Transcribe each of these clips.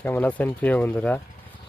কেমন আছেন প্রিয় বন্ধুরা?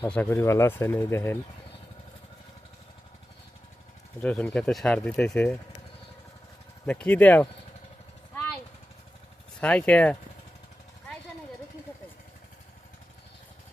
আশা করি ভালো আছেন এই দেখেন। রসুন খেতে সার দিতেছে। না কি দেও? ছাই। খে। হাই জানে গে রসুন খেতে।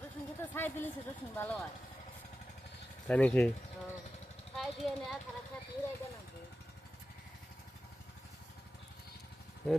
রসুন খেতে ছাই দিলে সে রসুন ভালো হয়। তাই নাকি?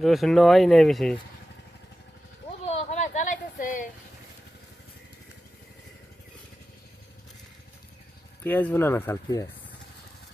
রসুন নয় নেই বেশি। ও খাবার জ্বালাইতেছে। পেঁয়াজ বোনা না খাল পেঁয়াজ।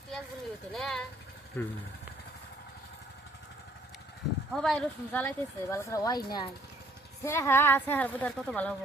পেঁয়াজ বুনি হইতে না? হুম। সবাই রসুন জ্বালাইতেছে ভালো করে ওয়াই নাই। সে হা আছে হার বোধ কত ভালো হব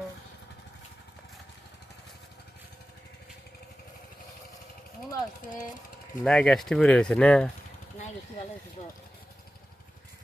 নাই গাছটি পরে হয়েছে না? নাই গেছি ভালো হয়েছে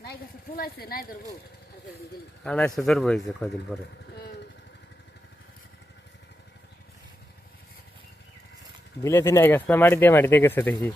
নাই ফুল আছে নাই ধরবো। সুদর বইছে কদিন পরে। বিলেতি নাই গাছ না মাটি দিয়ে মাটি দিয়ে গেছে দেখি।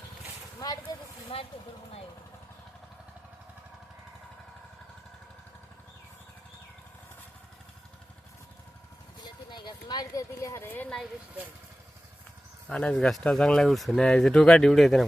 আনাজ গাছটা জাংলায় উঠছে না, এই যে ডোকা ডিউড়ে যেন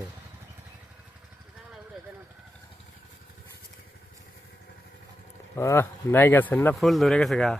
আহ, নাই গাছের না, ফুল ধরে গেছে গা।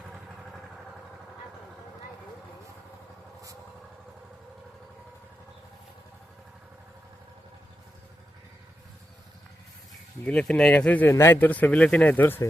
বিলেতি নাই গেছে যে নাই ধরছে বিলেতি নাই ধরছে।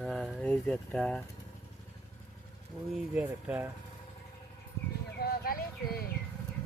আহ, এই যে একটা ওই যে একটা।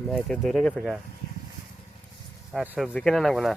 নাই তো ধরে গেছে গা। আর সবজি কেনা নাগবো না।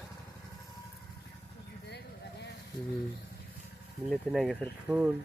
বিলেতি নাই গেছে ফুল।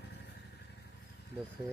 ধরছে।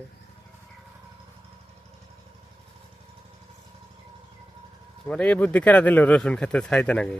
তোমার এই বুদ্ধি কেরা দিল রসুন খেতে চাইতে নাকি?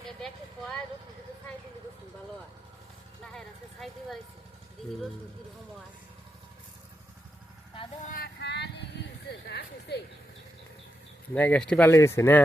দিলে ছাই দেয় নাকি ব্যাগে খোয়ায় রসুন দিলে ছাই দিলে রসুন ভালো হয়। না হ্যাঁ রাস্তা ছাই দিয়ে বাড়িছে দিদি রসুন কীরকম হয়? তাদের খালি গাছ হইছে। না গ্যাসটি পালে গেছে না।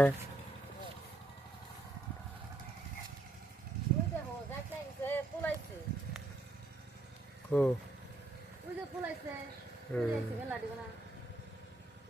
কো? ওই যে ফুলাইছে। ফুলাইছে মেলা দিব না।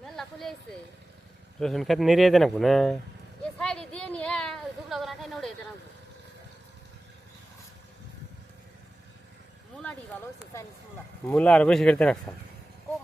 মেলা ফুলাইছে রসুন খেতে নিরিয়ে দেন না এ সাইডে দিয়ে নিয়ে ওই নড়ে দেন মুলাডি ভালো হয়েছে চাইনিজ মুলা। মূলা আর বেশি করতে রাখছা। কম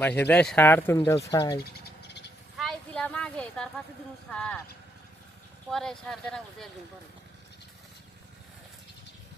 মাসে দেয় সার তুমি দাও ছাই। ছাই দিলাম আগে তার পাশে দিন সার। পরে সার দেনা বুঝে একদিন পরে।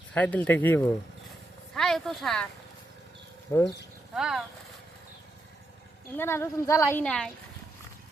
ছাই দিলতে কি হব ছাই তো সার? হ্যাঁ? ইন্দে না রসুন জ্বালাই নাই।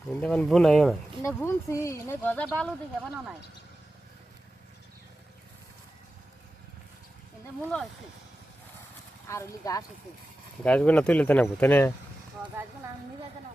কিন্তু মানে বুনাইও না ইন্দে বুনছি ইন্দে গজা বালু দেখে বানাও নাই ইন্দে মূল হয়েছে আর ওই গাছ হয়েছে গাছগুলো না তুলে নাকবো তাই না গাছগুলো আমি নিবে দেন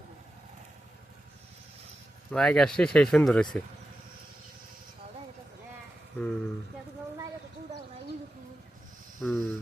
মাই গাছটি সেই সুন্দর হয়েছে হুম হুম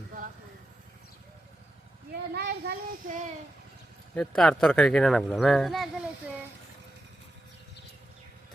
এ তো তরকারি কিনে নাকবো না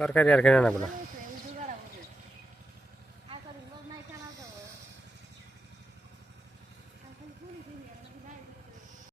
তরকারি আর কেনা না।